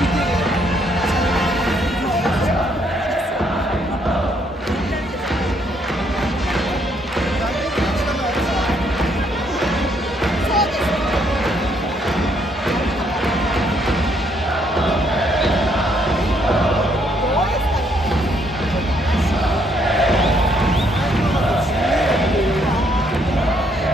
Thank.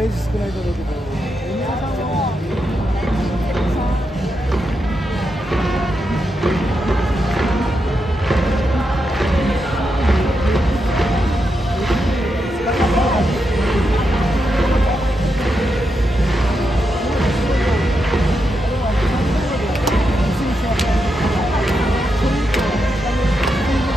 メージ少ないだろうけど、